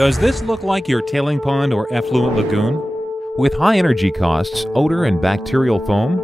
Does this look like your tailing pond or effluent lagoon? With high energy costs, odor, and bacterial foam?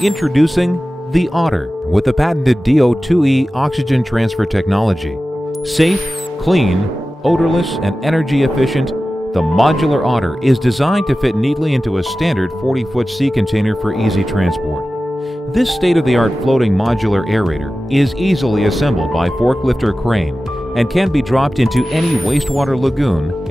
Introducing the Otter with the patented DO2E oxygen transfer technology. Safe, clean, odorless, and energy efficient, the modular Otter is designed to fit neatly into a standard 40 foot sea container for easy transport. This state of the art floating modular aerator is easily assembled by forklift or crane and can be dropped into any wastewater lagoon,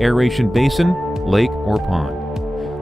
aeration basin, lake, or pond.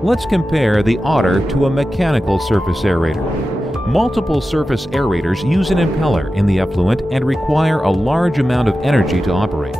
Let's compare the Otter to a mechanical surface aerator. Multiple surface aerators use an impeller in the effluent and require a large amount of energy to operate.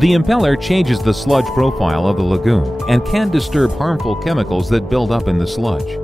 The impeller changes the sludge profile of the lagoon and can disturb harmful chemicals that build up in the sludge.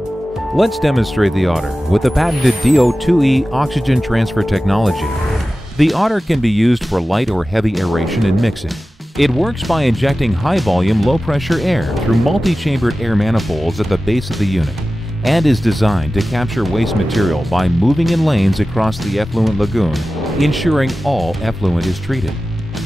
Let's demonstrate the Otter with the patented DO2E oxygen transfer technology. The Otter can be used for light or heavy aeration and mixing. It works by injecting high-volume, low-pressure air through multi-chambered air manifolds at the base of the unit and is designed to capture waste material by moving in lanes across the effluent lagoon, ensuring all effluent is treated.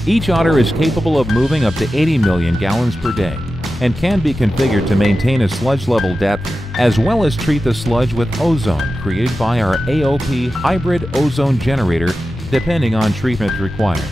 Each otter is capable of moving up to 80 million gallons per day and can be configured to maintain a sludge level depth as well as treat the sludge with ozone created by our AOP hybrid ozone generator depending on treatment required.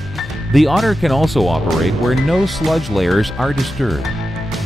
The Otter can also operate where no sludge layers are disturbed.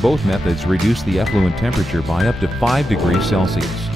Both methods reduce the effluent temperature by up to 5 degrees Celsius.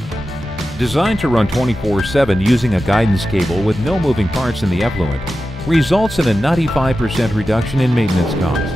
Designed to run 24-7 using a guidance cable with no moving parts in the effluent, results in a 95% reduction in maintenance costs.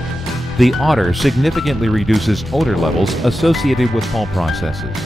The Otter significantly reduces odor levels associated with pulp processes.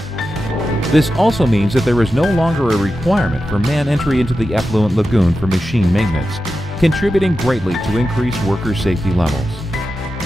This also means that there is no longer a requirement for man entry into the effluent lagoon for machine maintenance, contributing greatly to increased worker safety levels.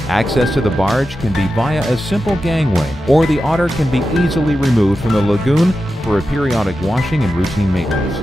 Access to the barge can be via a simple gangway, or the otter can be easily removed from the lagoon for a periodic washing and routine maintenance.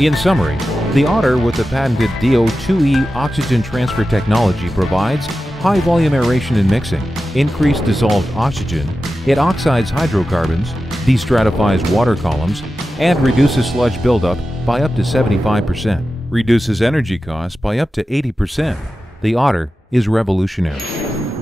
In summary, the otter with the patented DO2E oxygen transfer technology provides high volume aeration and mixing, increased dissolved oxygen, it oxides hydrocarbons, destratifies water columns, and reduces sludge buildup by up to 75%. Reduces energy costs by up to 80%. The Otter is revolutionary.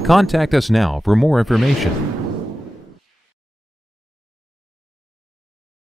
Contact us now for more information.